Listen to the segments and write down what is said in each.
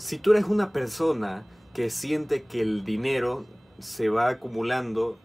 Si tú eres una persona que siente que el dinero se va acumulando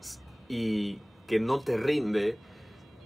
y que no te rinde,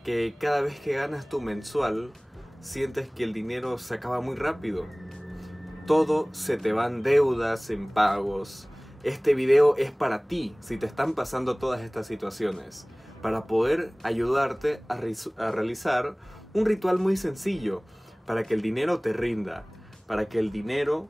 que cada vez que ganas tu mensual sientes que el dinero se acaba muy rápido. Todo se te van deudas, en pagos. Este video es para ti si te están pasando todas estas situaciones, para poder ayudarte a, a realizar un ritual muy sencillo, para que el dinero te rinda, para que el dinero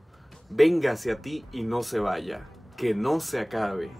venga hacia ti y no se vaya, que no se acabe,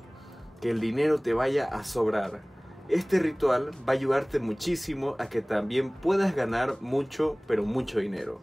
que el dinero te vaya a sobrar. Este ritual va a ayudarte muchísimo a que también puedas ganar mucho, pero mucho dinero.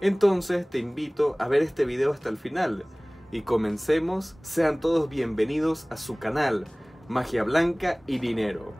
Entonces te invito a ver este video hasta el final y comencemos. Sean todos bienvenidos a su canal, Magia Blanca y Dinero.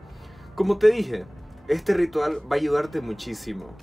Como te dije, este ritual va a ayudarte muchísimo.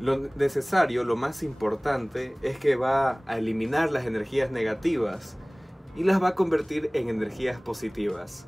Lo necesario, lo más importante, es que va a eliminar las energías negativas y las va a convertir en energías positivas.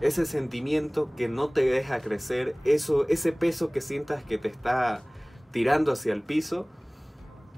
Ese sentimiento que no te deja crecer, eso, ese peso que sientas que te está tirando hacia el piso,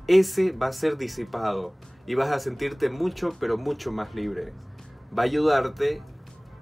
ese va a ser disipado y vas a sentirte mucho, pero mucho más libre. Va a ayudarte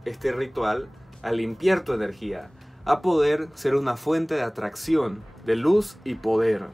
este ritual a limpiar tu energía, a poder ser una fuente de atracción, de luz y poder,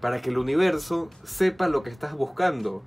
para que el universo sepa lo que estás buscando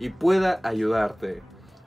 y pueda ayudarte.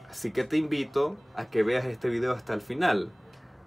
Así que te invito a que veas este video hasta el final,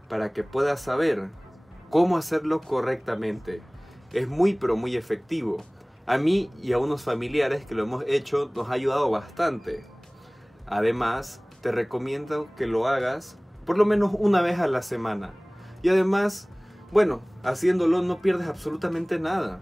para que puedas saber cómo hacerlo correctamente. Es muy pero muy efectivo. A mí y a unos familiares que lo hemos hecho nos ha ayudado bastante. Además, te recomiendo que lo hagas por lo menos una vez a la semana y además, bueno, haciéndolo no pierdes absolutamente nada.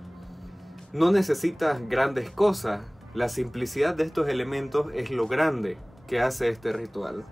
No necesitas grandes cosas. La simplicidad de estos elementos es lo grande que hace este ritual.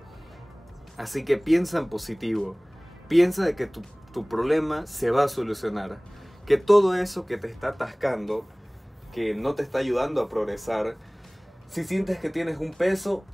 Así que piensa en positivo. Piensa de que tu, tu problema se va a solucionar. Que todo eso que te está atascando, que no te está ayudando a progresar, si sientes que tienes un peso,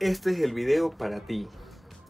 este es el video para ti.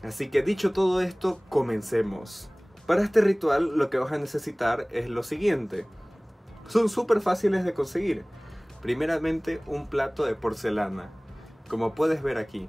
Así que dicho todo esto, comencemos. Para este ritual lo que vas a necesitar es lo siguiente. Son súper fáciles de conseguir. Primeramente un plato de porcelana. Como puedes ver aquí,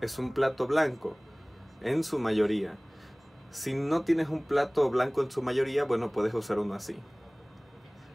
es un plato blanco en su mayoría. Si no tienes un plato blanco en su mayoría, bueno, puedes usar uno así.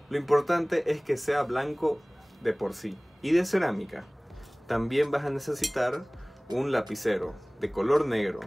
Lo importante es que sea blanco de por sí y de cerámica. También vas a necesitar un lapicero de color negro,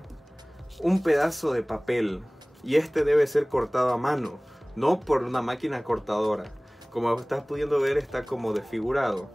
un pedazo de papel y este debe ser cortado a mano, no por una máquina cortadora. Como estás pudiendo ver está como desfigurado.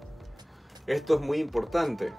Esto es muy importante.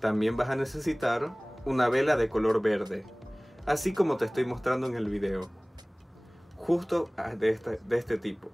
También vas a necesitar una vela de color verde, así como te estoy mostrando en el video. Justo de este, de este tipo.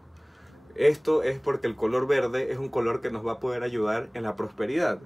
Esto es porque el color verde es un color que nos va a poder ayudar en la prosperidad.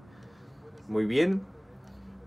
Muy bien.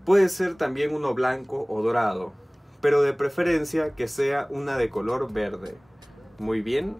Puede ser también uno blanco o dorado, pero de preferencia que sea una de color verde. Muy bien.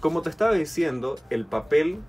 Como te estaba diciendo, el papel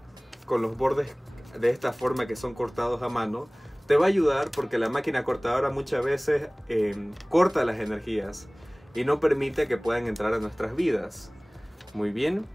con los bordes de esta forma que son cortados a mano te va a ayudar porque la máquina cortadora muchas veces eh, corta las energías y no permite que puedan entrar a nuestras vidas. Muy bien.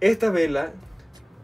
Esta vela,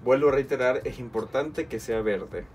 vuelvo a reiterar, es importante que sea verde.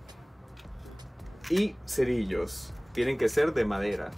Y cerillos, tienen que ser de madera.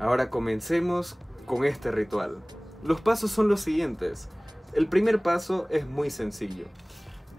Ahora comencemos con este ritual. Los pasos son los siguientes. El primer paso es muy sencillo.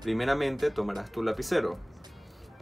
Primeramente tomarás tu lapicero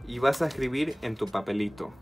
y vas a escribir en tu papelito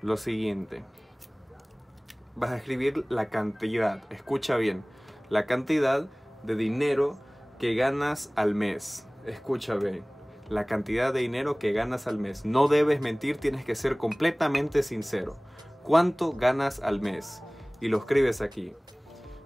lo siguiente. Vas a escribir la cantidad, escucha bien, la cantidad de dinero que ganas al mes. Escucha bien, la cantidad de dinero que ganas al mes. No debes mentir, tienes que ser completamente sincero cuánto ganas al mes y lo escribes aquí.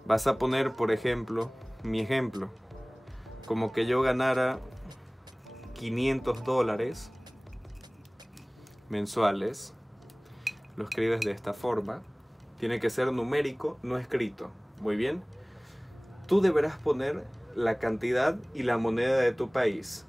Vas a poner, por ejemplo, mi ejemplo, como que yo ganara 500 dólares mensuales. Lo escribes de esta forma. Tiene que ser numérico, no escrito. Muy bien. Tú deberás poner la cantidad y la moneda de tu país.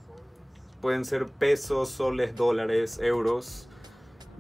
Pueden ser pesos, soles, dólares, euros,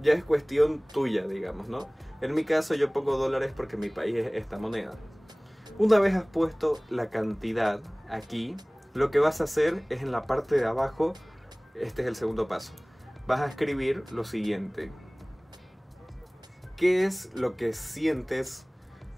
ya es cuestión tuya, digamos, ¿no? En mi caso yo pongo dólares porque mi país es esta moneda. Una vez has puesto la cantidad aquí, lo que vas a hacer es en la parte de abajo, este es el segundo paso, vas a escribir lo siguiente. ¿Qué es lo que sientes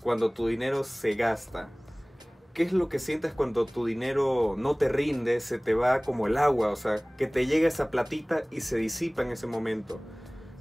cuando tu dinero se gasta? ¿Qué es lo que sientes cuando tu dinero no te rinde, se te va como el agua? O sea, que te llega esa platita y se disipa en ese momento.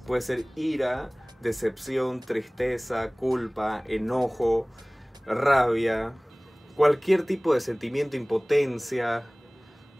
Puede ser ira, decepción, tristeza, culpa, enojo, rabia, cualquier tipo de sentimiento, impotencia.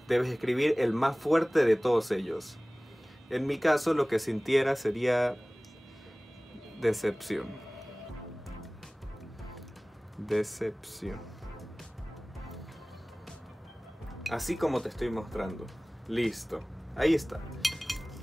Debes escribir el más fuerte de todos ellos. En mi caso, lo que sintiera sería decepción. Decepción. Así como te estoy mostrando. Listo. Ahí está.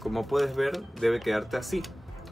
Como puedes ver, debe quedarte así.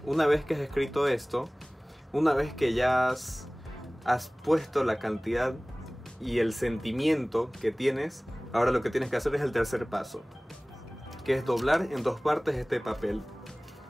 Una vez que has escrito esto, una vez que ya has, has puesto la cantidad y el sentimiento que tienes, ahora lo que tienes que hacer es el tercer paso, que es doblar en dos partes este papel.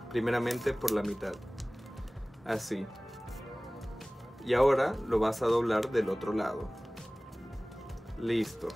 Primeramente por la mitad así. Y ahora lo vas a doblar del otro lado. Listo.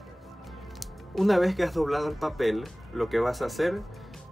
Una vez que has doblado el papel, lo que vas a hacer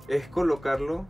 es colocarlo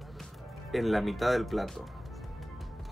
en la mitad del plato,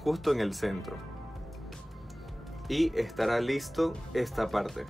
justo en el centro. Y estará listo esta parte.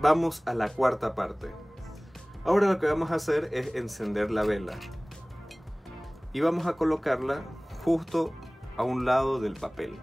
Vamos a la cuarta parte. Ahora lo que vamos a hacer es encender la vela. Y vamos a colocarla justo a un lado del papel.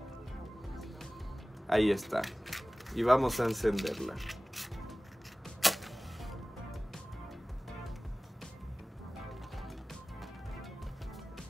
Ahí está. Y vamos a encenderla.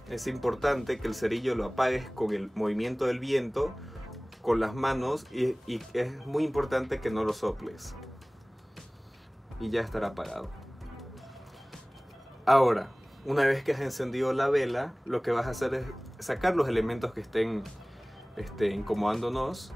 Es importante que el cerillo lo apagues con el movimiento del viento, con las manos y, es muy importante que no lo soples. Y ya estará apagado. Ahora, una vez que has encendido la vela, lo que vas a hacer es sacar los elementos que estén este, incomodándonos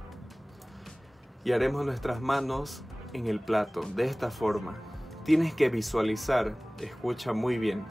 y haremos nuestras manos en el plato de esta forma. Tienes que visualizar, escucha muy bien,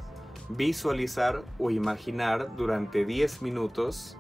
visualizar o imaginar durante 10 minutos,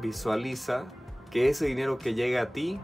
visualiza que ese dinero que llega a ti,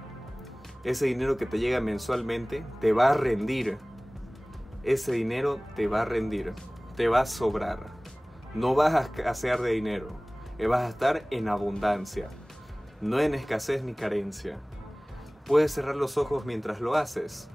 ese dinero que te llega mensualmente, te va a rendir. Ese dinero te va a rendir, te va a sobrar no vas a escasear de dinero, eh, vas a estar en abundancia, no en escasez ni carencia. Puedes cerrar los ojos mientras lo haces,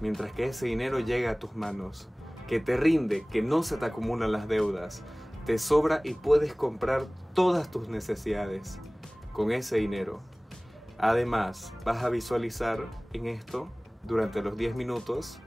mientras que ese dinero llega a tus manos, que te rinde, que no se te acumulan las deudas, te sobra y puedes comprar todas tus necesidades con ese dinero. Además, vas a visualizar en esto, durante los 10 minutos,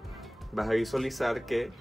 vas a visualizar que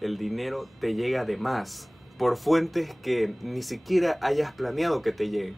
el dinero te llega de más, por fuentes que ni siquiera hayas planeado que te lleguen.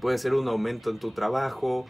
Puede ser un aumento en tu trabajo,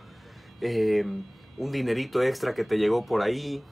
em, un dinerito extra que te llegó por ahí.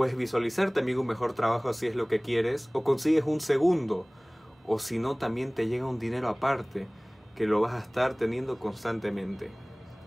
Puedes visualizar también un mejor trabajo si es lo que quieres, o consigues un segundo, o si no, también te llega un dinero aparte que lo vas a estar teniendo constantemente.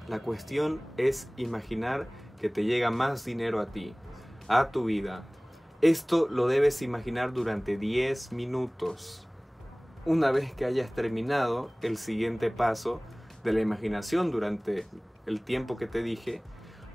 La cuestión es imaginar que te llega más dinero a ti, a tu vida. Esto lo debes imaginar durante 10 minutos. Una vez que hayas terminado el siguiente paso de la imaginación durante el tiempo que te dije,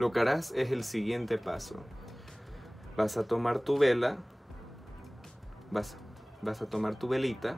lo que harás es el siguiente paso. Vas a tomar tu vela, vas, vas a tomar tu velita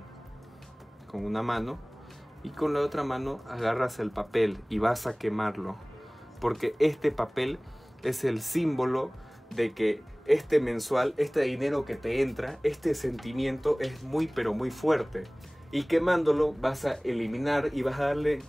con una mano y con la otra mano agarras el papel y vas a quemarlo. Porque este papel es el símbolo de que este mensual, este dinero que te entra, este sentimiento es muy pero muy fuerte. Y quemándolo vas a eliminar y vas a darle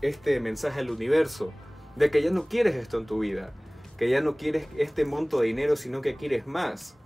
este mensaje al universo de que ya no quieres esto en tu vida, que ya no quieres este monto de dinero, sino que quieres más.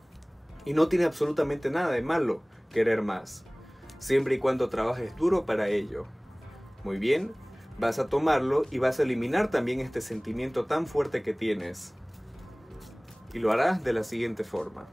Y no tiene absolutamente nada de malo querer más, siempre y cuando trabajes duro para ello. Muy bien, vas a tomarlo y vas a eliminar también este sentimiento tan fuerte que tienes y lo harás de la siguiente forma.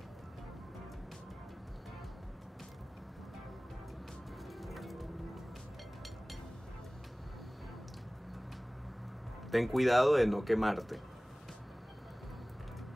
Ten cuidado de no quemarte.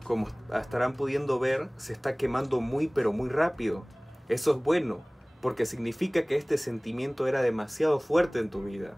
Como estarán pudiendo ver, se está quemando muy pero muy rápido. Eso es bueno, porque significa que este sentimiento era demasiado fuerte en tu vida.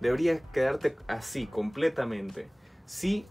Deberías quedarte así, completamente. Si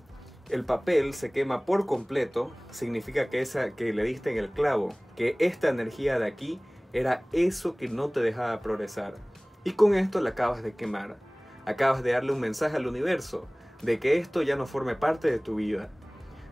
el papel se quema por completo, significa que, esa, que le diste en el clavo, que esta energía de aquí era eso que no te dejaba progresar. Y con esto la acabas de quemar. Acabas de darle un mensaje al universo de que esto ya no forme parte de tu vida.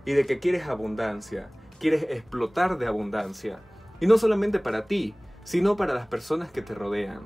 Y de que quieres abundancia, quieres explotar de abundancia. Y no solamente para ti, sino para las personas que te rodean.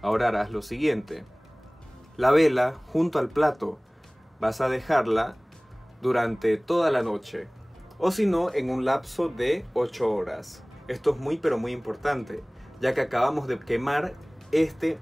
Ahora harás lo siguiente. La vela junto al plato vas a dejarla durante toda la noche. O si no, en un lapso de 8 horas. Esto es muy pero muy importante, ya que acabamos de quemar este,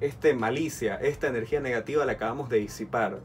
este malicia, esta energía negativa la acabamos de disipar.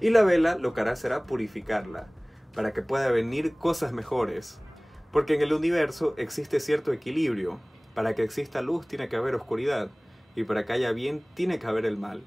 Y la vela lo que hará será purificarla, para que pueda venir cosas mejores. Porque en el universo existe cierto equilibrio. Para que exista luz tiene que haber oscuridad. Y para que haya bien tiene que haber el mal.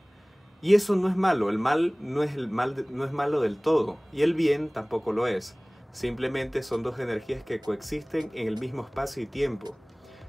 Y eso no es malo, el mal no es, el mal, no es malo del todo. Y el bien tampoco lo es. Simplemente son dos energías que coexisten en el mismo espacio y tiempo.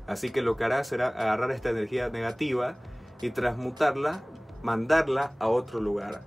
Así que lo que hará será agarrar esta energía negativa y transmutarla, mandarla a otro lugar,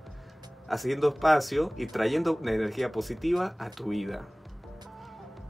haciendo espacio y trayendo una energía positiva a tu vida.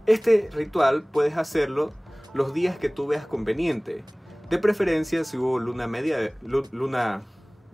Este ritual puedes hacerlo los días que tú veas conveniente, de preferencia si hubo luna media, luna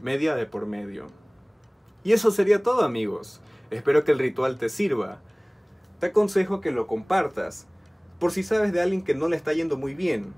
media de por medio. Y eso sería todo amigos. Espero que el ritual te sirva te aconsejo que lo compartas, por si sabes de alguien que no le está yendo muy bien.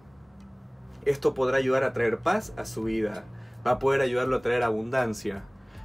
Esto podrá ayudar a traer paz a su vida, va a poder ayudarlo a traer abundancia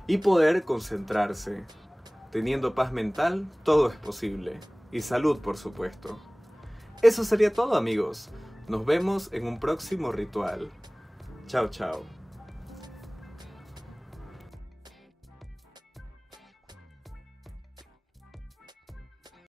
y poder concentrarse. Teniendo paz mental, todo es posible. Y salud, por supuesto. Eso sería todo amigos. Nos vemos en un próximo ritual. Chao, chao.